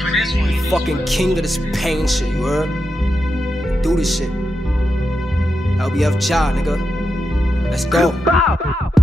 for this one. Fucking king of this pain shit, you heard? Do this shit. LBF Jah, nigga. Let's go.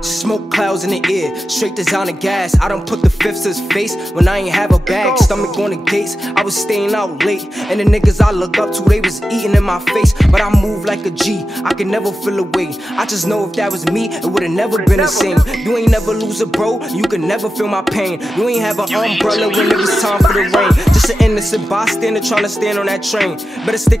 Smoke clouds in the air, straight designer gas. I don't put the fifth to his face when I ain't have a bag. Stomach on the gates, I was staying out late. And the niggas I look up to, they was eating in my face. But I move like a G, I can never feel away. I just know if that was me, it would've never been the same. You ain't never lose a bro, you can never feel my pain. You ain't have an umbrella when it was time for the rain. Just an innocent bystander trying to stand on that train. Better stick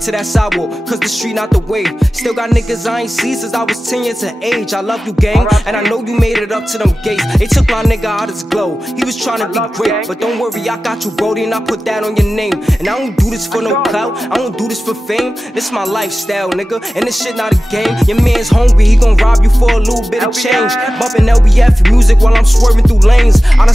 to that sidewalk, cause the street not the way. Still got niggas I ain't see since I was 10 years of age. I love you, gang, and I know you made it up to them gates. They took my nigga out his glow. He was trying to be great, but don't worry, I got you, Brody, and I put that on your name. And I don't do this for no clout, I don't do this for fame. This my lifestyle, nigga, and this shit not a game. Your man's hungry, he gon' rob you for a little bit of change. Bumping LBF music while I'm swerving through lanes. I done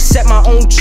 set my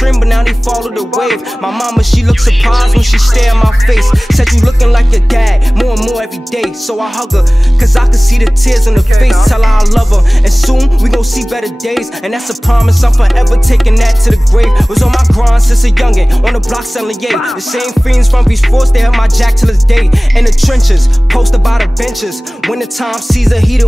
trim, but now they follow the wave. My mama, she looks surprised when she stare at my face. Said you looking like your dad, more and more every day. So I hug her, cause I can see the tears in her face. Tell her I love her, and soon we gon' see better days. And that's a promise, I'm forever taking that to the grave. Was on my grind since a youngin', on the block selling yay. The same fiends from Beach Force, they have my jack till this day. In the trenches, posted by the benches. When the time Caesar heated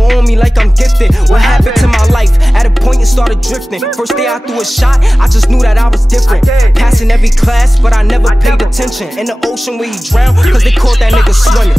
on me like I'm gifted. What happened to my life? At a point started drifting. First day I threw a shot, I just knew that I was different. Passing every class, but I never paid attention. In the ocean where he drowned, cause they caught that nigga swimming.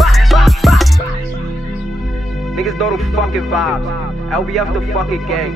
Niggas know the fucking vibes. LBF the fucking gang.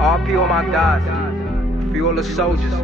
RP all my guys. All the soldiers.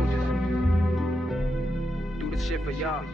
Do the shit for y'all.